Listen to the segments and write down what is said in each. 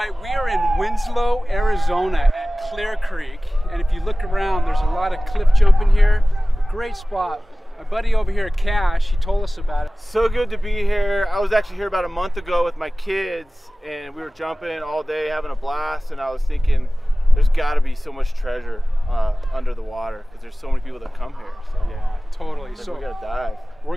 right, we are in Winslow, Arizona at Clear Creek. And if you look around, there's a lot of cliff jumping here. Great spot. My buddy over here, at Cash, he told us about it. So good to be here. I was actually here about a month ago with my kids, and we were jumping all day, having a blast. And I was thinking, there's got to be so much treasure uh, under the water because there's so many people that come here. So Yeah, totally. so So we gotta dive. we're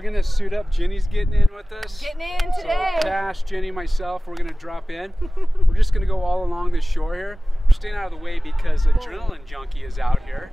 gonna suit up. Jenny's getting in with us. Getting in today. So Cash, Jenny, myself, we're gonna drop in. we're just gonna go all along this shore here. We're staying out of the way because Adrenaline Junkie is out here,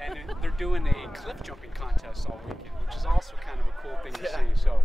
and they're doing a cliff jumping contest all weekend, which is also kind of a cool thing to Yeah. see. So,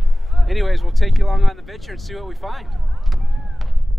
anyways, we'll take you along on the venture and see what we find.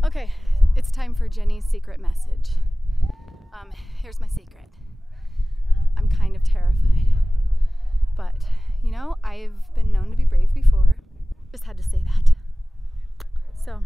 Okay, it's time for Jenny's secret message. Um, here's my secret. I'm kind of terrified. But, you know, I've been known to be brave before. Just had to say that. So,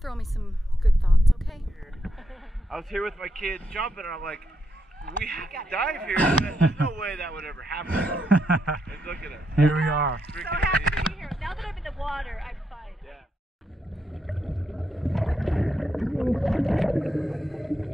throw me some good thoughts, okay? I was here with my kids jumping, and I'm like, we have to dive here. There's no way that would ever happen. and look at us. Here we are. So happy to be here. Now that I'm in the water, I'm fine. Yeah.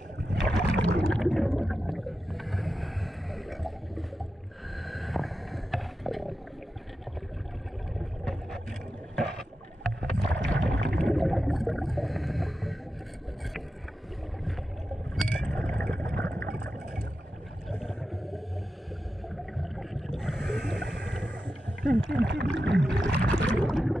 きれいきれい。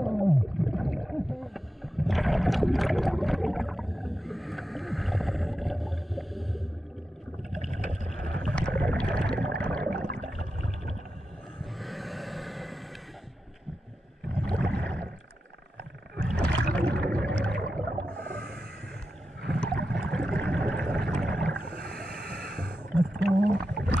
Let's go.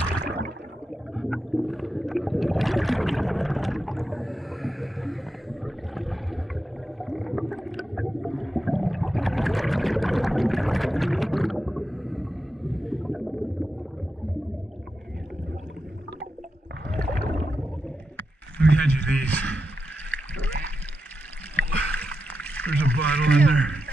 There's a bottle in there.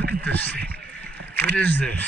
Look at this thing. What is this?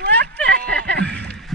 What the? Oh,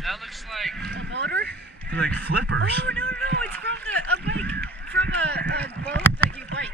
that looks like A motor? they're like flippers. Oh, no, no, no. it's from the, a bike. From a, a boat that you bike.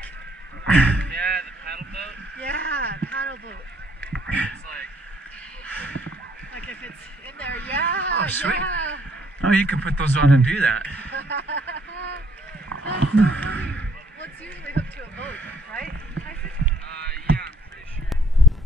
Yeah, the paddle boat. Yeah, paddle boat. It's like Like if it's in there, yeah. Oh, sweet. Yeah. Oh, you can put those on and do that. That's so funny. Well, it's usually hooked to a boat, right? Tyson? Uh, yeah, I'm pretty sure.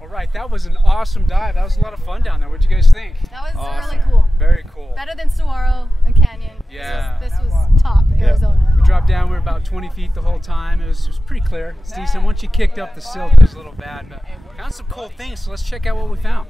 All right, that was an awesome dive. That was a lot of fun down there. What'd you guys think? That was Awesome. really cool. Very cool. Better than Saguaro and Canyon. Yeah. This was, this was top Arizona. We dropped down. We were about 20 feet the whole time. It was, it was pretty clear. It's decent. Once you kicked up the silt, it was a little bad, but found some cool things. So let's check out what we found.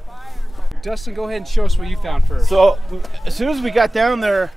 Dustin, go ahead and show us what you found first. So as soon as we got down there,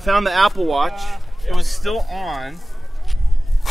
found the Apple Watch. It was still on.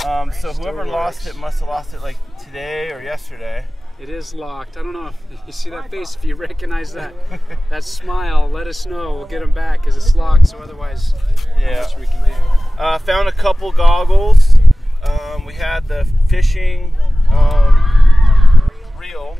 Um, so whoever lost it must have lost it like today or yesterday. It is locked. I don't know if you see that face. If you recognize that, that smile, let us know. We'll get them back because it's locked. So otherwise, Yeah. much we can do. Uh, found a couple goggles. Um, we had the fishing um, reel.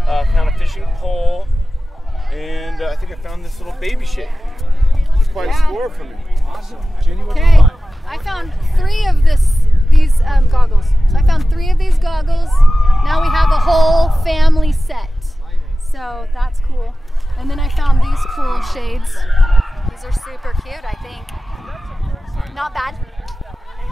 Uh, found a fishing pole, and uh, I think I found this little baby shake. It's quite a score for me. Awesome. Okay, I found three of this these um, goggles. So I found three of these goggles. Now we have a whole family set. So that's cool. And then I found these cool shades. These are super cute, I think. Not bad.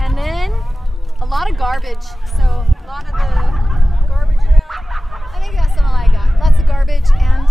And then a lot of garbage. So a lot of the garbage around. I think that's all I got. Lots of garbage and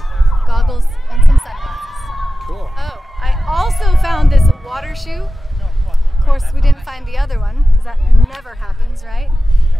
goggles and some sunglasses. Cool. Oh, I also found this water shoe. Of course, we didn't find the other one because that never happens, right?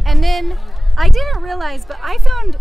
And then I didn't realize, but I found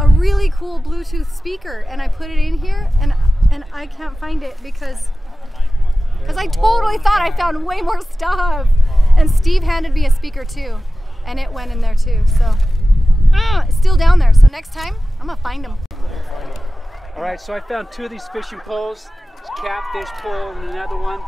a really cool Bluetooth speaker, and I put it in here, and and I can't find it because because I totally thought I found way more stuff. And Steve handed me a speaker too, and it went in there too. So ah, it's still down there. So next time I'm gonna find them. All right, so I found two of these fishing poles. This catfish pole and another one.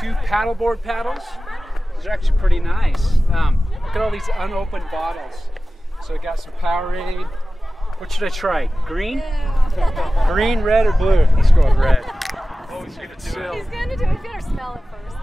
Two paddleboard paddles. These are actually pretty nice. Um, look at all these unopened bottles. So I got some Powerade. What should I try? Green? Green, red, or blue? Let's go with red. He's gonna do it. He's gonna smell it first.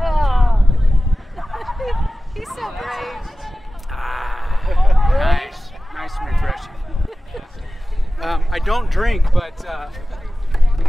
Oh. He's so brave. Nice, nice and refreshing. Um, I don't drink, but uh, we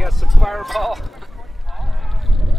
got some Fireball.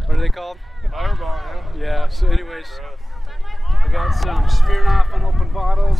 What are they called? Fireball, Yeah. So, anyways, I got some Smirnoff open bottles.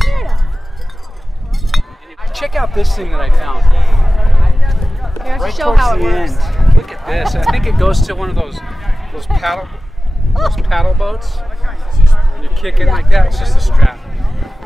Check out this thing that I found. Here's Right to show towards how it the works. end. Look at this. I think it goes to one of those those paddle those paddle boats. When you kick in like that, it's just a strap.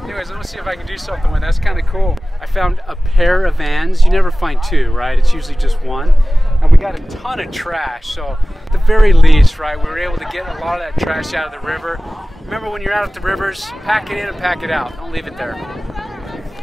Anyways, I'm gonna see if I can do something with that. That's kind of cool. I found a pair of vans. You never find two, right? It's usually just one. And we got a ton of trash. So at the very least, right, we were able to get a lot of that trash out of the river. Remember when you're out at the rivers, pack it in and pack it out. Don't leave it there.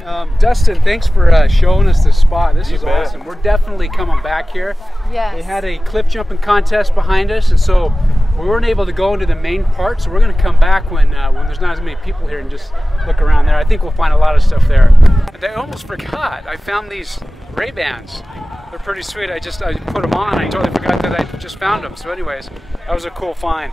Um, Dustin, thanks for uh, showing us this spot. This You is bet. awesome. We're definitely coming back here. Yes. They had a cliff jumping contest behind us, and so we weren't able to go into the main part. So we're going to come back when uh, when there's not as many people here and just look around there. I think we'll find a lot of stuff there. I almost forgot. I found these Ray Bans. They're pretty sweet. I just I put them on. I totally forgot that I just found them. So, anyways, that was a cool find.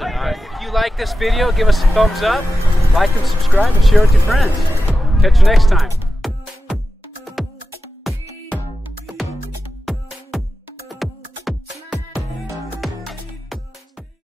Nice. If you like this video, give us a thumbs up, like and subscribe, and share with your friends. Catch you next time.